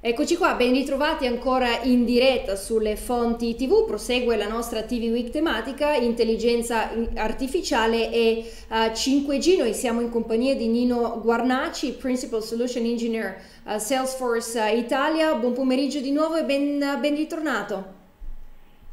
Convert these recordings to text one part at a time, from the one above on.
Eccoci qua, ben ritrovati ancora in diretta sulle fonti TV, prosegue la nostra TV Week tematica intelligenza artificiale e uh, eh, 5G. Noi siamo in compagnia di Nino Guarnaci, Principal Solution Engineer uh, Salesforce uh, Italia. Buon pomeriggio di nuovo e ben, ben ritornato.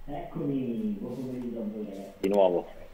Eccomi, buon pomeriggio a voi Di nuovo.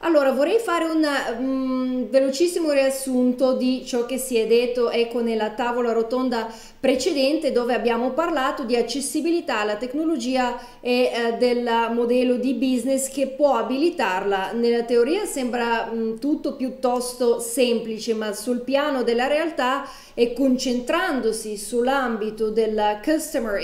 Allora, vorrei fare un um, velocissimo riassunto di ciò che si è detto ecco, nella tavola rotonda precedente dove abbiamo parlato di accessibilità alla tecnologia e eh, del modello di business che può abilitarla. Nella teoria sembra um, tutto piuttosto semplice, ma sul piano della realtà e concentrandosi sull'ambito del customer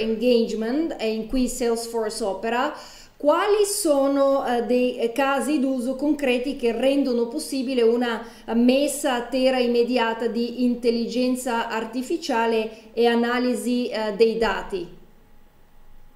engagement e in cui Salesforce opera, quali sono eh, dei eh, casi d'uso concreti che rendono possibile una eh, messa a terra immediata di intelligenza artificiale e analisi dei dati?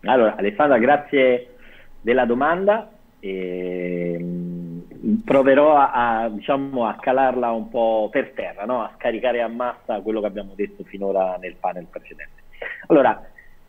Allora, Alessandra, grazie della domanda. E, ehm, proverò a, a, diciamo, a, calarla un po' per terra, no? a scaricare a massa quello che abbiamo detto finora nel panel precedente. Allora,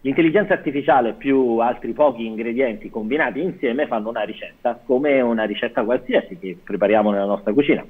L'intelligenza artificiale più altri pochi ingredienti combinati insieme fanno una ricetta, come una ricetta qualsiasi che prepariamo nella nostra cucina.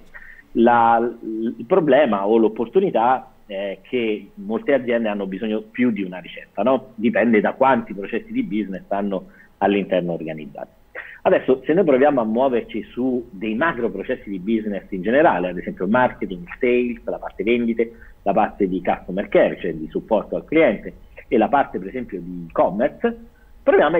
La, il problema o l'opportunità è che molte aziende hanno bisogno più di una ricetta, no? dipende da quanti processi di business hanno all'interno organizzati. Adesso, se noi proviamo a muoverci su dei macro processi di business in generale, ad esempio marketing, sales, la parte vendite, la parte di customer care, cioè di supporto al cliente, e la parte per esempio di e-commerce, proviamo a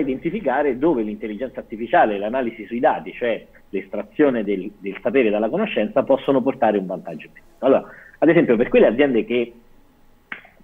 identificare dove l'intelligenza artificiale e l'analisi sui dati, cioè l'estrazione del, del sapere dalla conoscenza, possono portare un vantaggio. Allora, ad esempio, per quelle aziende che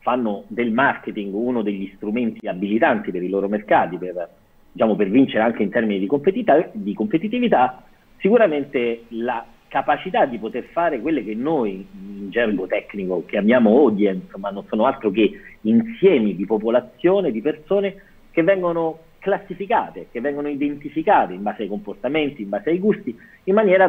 fanno del marketing uno degli strumenti abilitanti per i loro mercati, per, diciamo, per vincere anche in termini di, competitività, di competitività, sicuramente la capacità di poter fare quelle che noi in gergo tecnico chiamiamo audience, ma non sono altro che insiemi di popolazione, di persone che vengono classificate, che vengono identificate in base ai comportamenti, in base ai gusti, in maniera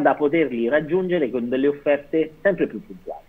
da poterli raggiungere con delle offerte sempre più puntuali.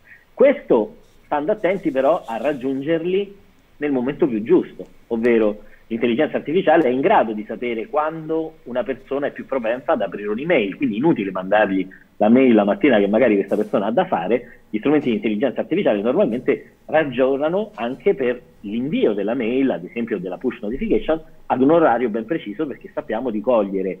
Questo stando attenti però a raggiungerli nel momento più giusto, ovvero l'intelligenza artificiale è in grado di sapere quando una persona è più propensa ad aprire un'email, quindi inutile mandargli la mail la mattina che magari questa persona ha da fare, gli strumenti di intelligenza artificiale normalmente ragionano anche per l'invio della mail, ad esempio della push notification, ad un orario ben preciso perché sappiamo di cogliere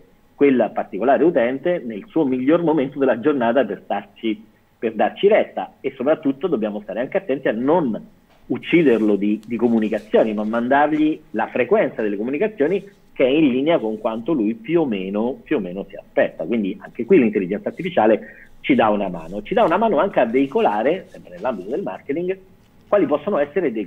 quel particolare utente nel suo miglior momento della giornata per, starci, per darci retta. E soprattutto dobbiamo stare anche attenti a non ucciderlo di, di comunicazioni, ma mandargli la frequenza delle comunicazioni che è in linea con quanto lui più o, meno, più o meno si aspetta. Quindi anche qui l'intelligenza artificiale ci dà una mano. Ci dà una mano anche a veicolare, sempre nell'ambito del marketing, quali possono essere dei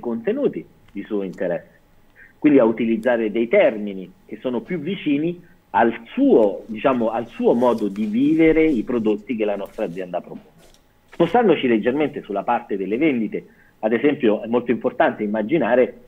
contenuti di suo interesse. Quindi a utilizzare dei termini che sono più vicini al suo, diciamo, al suo modo di vivere i prodotti che la nostra azienda propone. Spostandoci leggermente sulla parte delle vendite, ad esempio è molto importante immaginare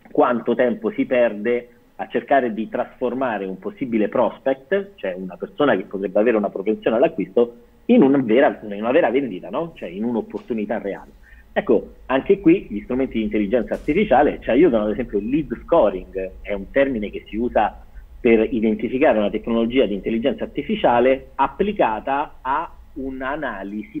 quanto tempo si perde a cercare di trasformare un possibile prospect, cioè una persona che potrebbe avere una propensione all'acquisto, in una vera, in una vera vendita, no? cioè in un'opportunità reale. Ecco, anche qui gli strumenti di intelligenza artificiale ci aiutano, ad esempio il lead scoring è un termine che si usa per identificare una tecnologia di intelligenza artificiale applicata a un'analisi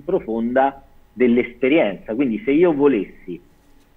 profonda dell'esperienza. Quindi se io volessi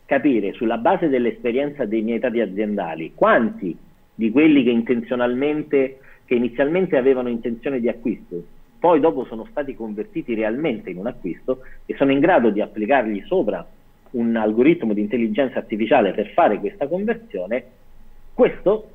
capire sulla base dell'esperienza dei miei dati aziendali quanti di quelli che che inizialmente avevano intenzione di acquisto, poi dopo sono stati convertiti realmente in un acquisto e sono in grado di applicargli sopra un algoritmo di intelligenza artificiale per fare questa conversione, questo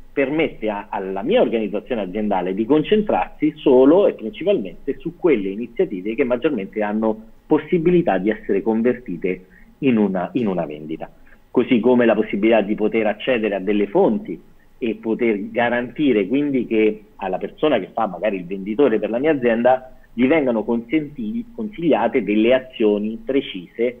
permette a, alla mia organizzazione aziendale di concentrarsi solo e principalmente su quelle iniziative che maggiormente hanno possibilità di essere convertite in una, in una vendita. Così come la possibilità di poter accedere a delle fonti e poter garantire quindi che alla persona che fa magari il venditore per la mia azienda gli vengano consigliate delle azioni precise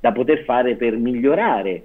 da poter fare per migliorare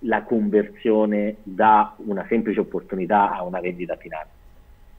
la conversione da una semplice opportunità a una vendita finale.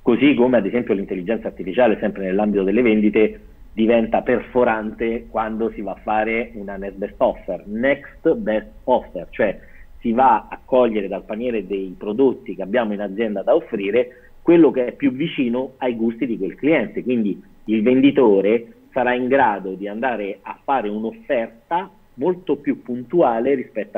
Così come ad esempio l'intelligenza artificiale, sempre nell'ambito delle vendite, diventa perforante quando si va a fare una next best offer, next best offer, cioè si va a cogliere dal paniere dei prodotti che abbiamo in azienda da offrire quello che è più vicino ai gusti di quel cliente. Quindi il venditore sarà in grado di andare a fare un'offerta molto più puntuale rispetto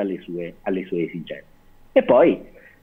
alle sue, alle sue esigenze. E poi,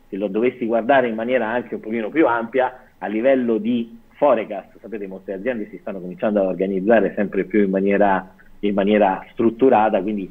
se lo dovessi guardare in maniera anche un pochino più ampia, a livello di forecast, sapete molte aziende si stanno cominciando a organizzare sempre più in maniera, in maniera strutturata, quindi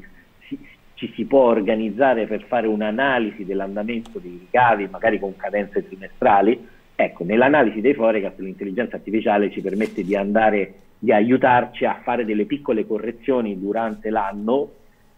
ci si può organizzare per fare un'analisi dell'andamento dei ricavi, magari con cadenze trimestrali. Ecco, nell'analisi dei forecast l'intelligenza artificiale ci permette di andare di aiutarci a fare delle piccole correzioni durante l'anno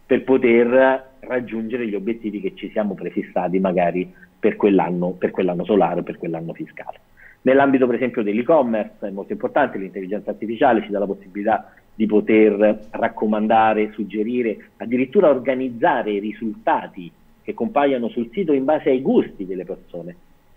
per poter raggiungere gli obiettivi che ci siamo prefissati magari per quell'anno, per quell'anno solare, per quell'anno fiscale. Nell'ambito per esempio dell'e-commerce è molto importante, l'intelligenza artificiale ci dà la possibilità di poter raccomandare, suggerire, addirittura organizzare i risultati che compaiono sul sito in base ai gusti delle persone.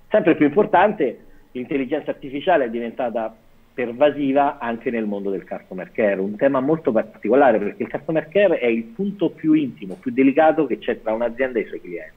Sempre più importante, l'intelligenza artificiale è diventata pervasiva anche nel mondo del customer care, un tema molto particolare perché il customer care è il punto più intimo, più delicato che c'è tra un'azienda e i suoi clienti.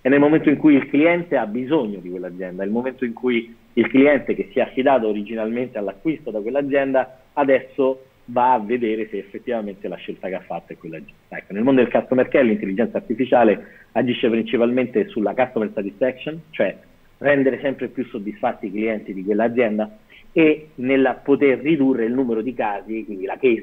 È nel momento in cui il cliente ha bisogno di quell'azienda, è il momento in cui il cliente che si è affidato originalmente all'acquisto da quell'azienda adesso va a vedere se effettivamente la scelta che ha fatto è quella giusta. Ecco, nel mondo del customer care l'intelligenza artificiale agisce principalmente sulla customer satisfaction, cioè rendere sempre più soddisfatti i clienti di quell'azienda e nel poter ridurre il numero di casi, quindi la case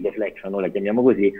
deflection, noi la chiamiamo così,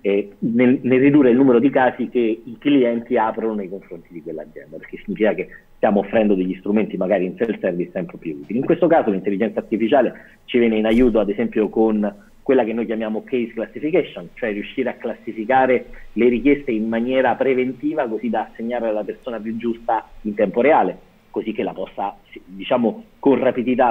eh, nel, nel, ridurre il numero di casi che i clienti aprono nei confronti di quell'azienda, perché significa che stiamo offrendo degli strumenti magari in self-service sempre più utili. In questo caso l'intelligenza artificiale ci viene in aiuto ad esempio con quella che noi chiamiamo case classification, cioè riuscire a classificare le richieste in maniera preventiva così da assegnare alla persona più giusta in tempo reale così che la possa, diciamo, con rapidità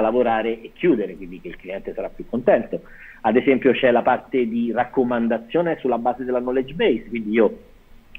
lavorare e chiudere, quindi che il cliente sarà più contento. Ad esempio c'è la parte di raccomandazione sulla base della knowledge base, quindi io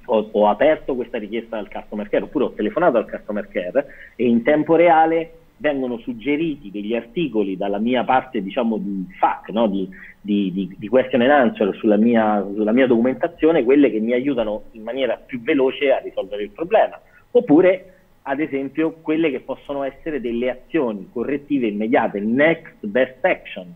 ho, ho aperto questa richiesta al customer care oppure ho telefonato al customer care e in tempo reale vengono suggeriti degli articoli dalla mia parte diciamo di FAQ, no? di, di, di, di, question and answer sulla mia, sulla mia documentazione, quelle che mi aiutano in maniera più veloce a risolvere il problema. Oppure ad esempio quelle che possono essere delle azioni correttive immediate, next best action,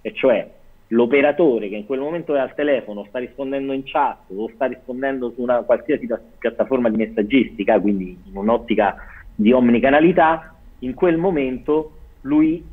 e cioè l'operatore che in quel momento è al telefono, sta rispondendo in chat o sta rispondendo su una qualsiasi piattaforma di messaggistica, quindi in un'ottica di omnicanalità, in quel momento lui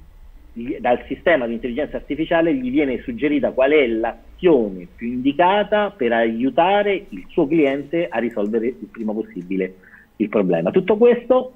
dal sistema di intelligenza artificiale gli viene suggerita qual è l'azione più indicata per aiutare il suo cliente a risolvere il prima possibile il problema. Tutto questo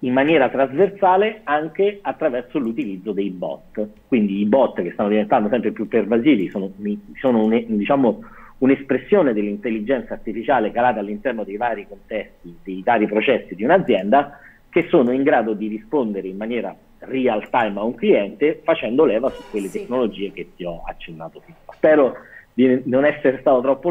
in maniera trasversale anche attraverso l'utilizzo dei bot. Quindi i bot che stanno diventando sempre più pervasivi sono, sono un, diciamo, un'espressione dell'intelligenza artificiale calata all'interno dei vari contesti, dei vari processi di un'azienda che sono in grado di rispondere in maniera real time a un cliente facendo leva su quelle sì. tecnologie che ti ho accennato prima. Spero di non essere stato troppo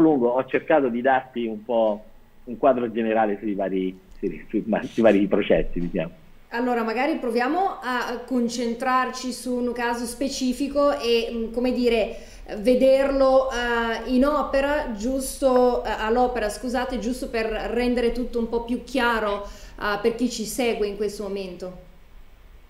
lungo, ho cercato di darti un po' un quadro generale sui vari, sui, sui, sui vari processi, diciamo. Allora, magari proviamo a concentrarci su un caso specifico e, mm, come dire, vederlo uh, in opera, giusto uh, all'opera, scusate, giusto per rendere tutto un po' più chiaro uh, per chi ci segue in questo momento.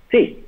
Sì,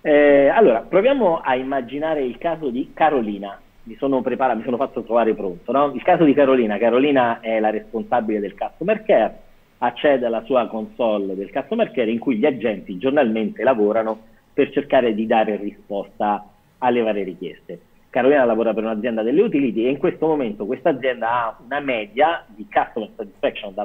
eh, allora proviamo a immaginare il caso di Carolina mi sono preparato, mi sono fatto trovare pronto. No? Il caso di Carolina, Carolina è la responsabile del customer care, accede alla sua console del customer care in cui gli agenti giornalmente lavorano per cercare di dare risposta alle varie richieste. Carolina lavora per un'azienda delle utility e in questo momento questa azienda ha una media di customer satisfaction da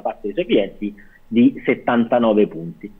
parte dei suoi clienti di 79 punti.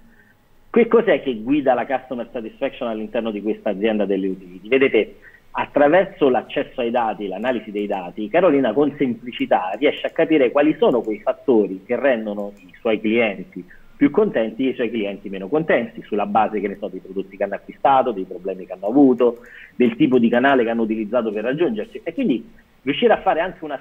Che cos'è che guida la customer satisfaction all'interno di questa azienda delle utility? Vedete, attraverso l'accesso ai dati, l'analisi dei dati, Carolina con semplicità riesce a capire quali sono quei fattori che rendono i suoi clienti più contenti e i suoi clienti meno contenti, sulla base so, dei prodotti che hanno acquistato, dei problemi che hanno avuto, del tipo di canale che hanno utilizzato per raggiungersi. E quindi riuscire a fare anche una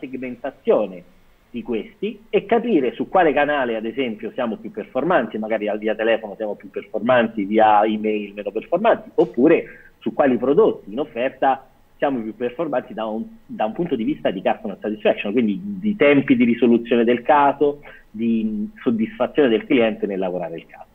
segmentazione di questi e capire su quale canale ad esempio siamo più performanti, magari via telefono siamo più performanti, via email meno performanti, oppure su quali prodotti in offerta siamo più performanti da un, da un, punto di vista di customer satisfaction, quindi di tempi di risoluzione del caso, di soddisfazione del cliente nel lavorare il caso.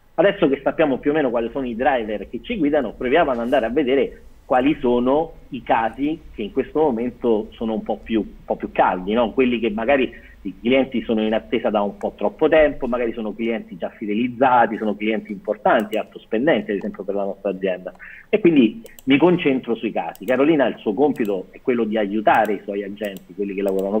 Adesso che sappiamo più o meno quali sono i driver che ci guidano, proviamo ad andare a vedere quali sono i casi che in questo momento sono un po' più, un po più caldi, no? quelli che magari i clienti sono in attesa da un po' troppo tempo, magari sono clienti già fidelizzati, sono clienti importanti, alto spendenti ad esempio per la nostra azienda. E quindi mi concentro sui casi. Carolina il suo compito è quello di aiutare i suoi agenti, quelli che lavorano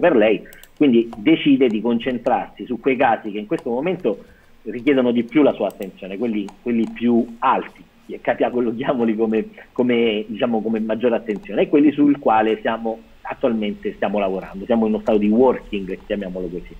per lei, quindi decide di concentrarsi su quei casi che in questo momento richiedono di più la sua attenzione, quelli, quelli più alti, catalogiamoli come, come, diciamo, come maggiore attenzione, e quelli sul quale siamo attualmente stiamo lavorando, siamo in uno stato di working, chiamiamolo così.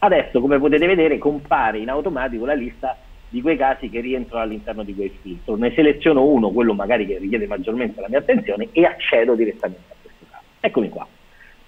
Adesso, come potete vedere, compare in automatico la lista di quei casi che rientrano all'interno di quel filtro. Ne seleziono uno, quello magari che richiede maggiormente la mia attenzione, e accedo direttamente a questo caso. Eccomi qua.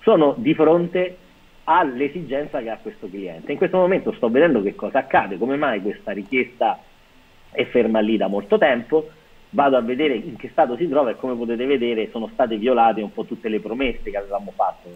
Sono di fronte all'esigenza che ha questo cliente. In questo momento sto vedendo che cosa accade, come mai questa richiesta è ferma lì da molto tempo, vado a vedere in che stato si trova e come potete vedere sono state violate un po' tutte le promesse che avevamo fatto,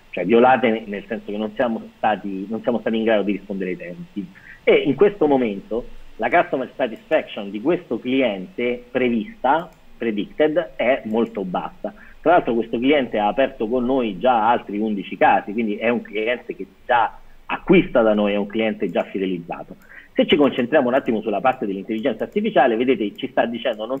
cioè violate nel senso che non siamo stati, non siamo stati in grado di rispondere ai tempi. E in questo momento la customer satisfaction di questo cliente prevista, predicted, è molto bassa. Tra l'altro questo cliente ha aperto con noi già altri 11 casi, quindi è un cliente che già acquista da noi, è un cliente già fidelizzato. Se ci concentriamo un attimo sulla parte dell'intelligenza artificiale, vedete ci sta dicendo non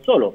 solo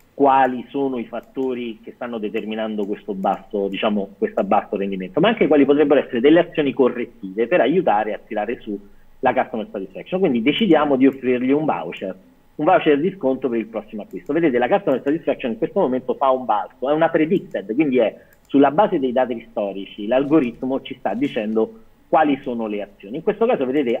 quali sono i fattori che stanno determinando questo basso, diciamo, questo basso rendimento, ma anche quali potrebbero essere delle azioni correttive per aiutare a tirare su la customer satisfaction. Quindi decidiamo di offrirgli un voucher, un voucher di sconto per il prossimo acquisto. Vedete, la customer satisfaction in questo momento fa un balzo, è una predicted, quindi è sulla base dei dati storici, l'algoritmo ci sta dicendo quali sono le azioni. In questo caso vedete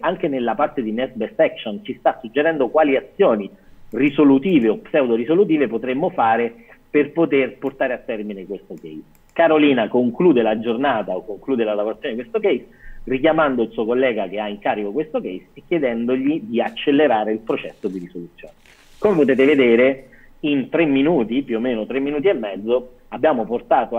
anche nella parte di Next Best Action ci sta suggerendo quali azioni risolutive o pseudo risolutive potremmo fare per poter portare a termine questo case. Carolina conclude la giornata o conclude la lavorazione di questo case richiamando il suo collega che ha in carico questo case e chiedendogli di accelerare il processo di risoluzione. Come potete vedere, in tre minuti, più o meno tre minuti e mezzo, abbiamo portato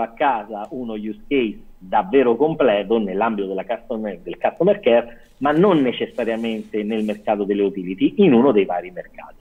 a casa uno use case davvero completo nell'ambito customer, del customer care, ma non necessariamente nel mercato delle utility, in uno dei vari mercati.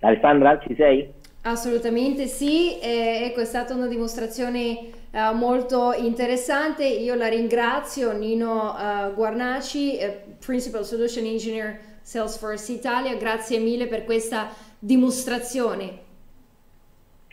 Alessandra, ci sei? Assolutamente sì, eh, ecco è stata una dimostrazione eh, molto interessante, io la ringrazio Nino eh, Guarnaci, eh, Principal Solution Engineer Salesforce Italia, grazie mille per questa dimostrazione.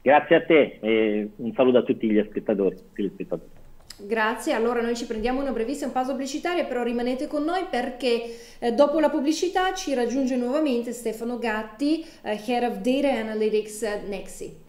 Grazie a te e un saluto a tutti gli spettatori. Grazie, allora noi ci prendiamo una brevissima pausa pubblicitaria, però rimanete con noi perché eh, dopo la pubblicità ci raggiunge nuovamente Stefano Gatti, eh, Head of Data Analytics at Nexi.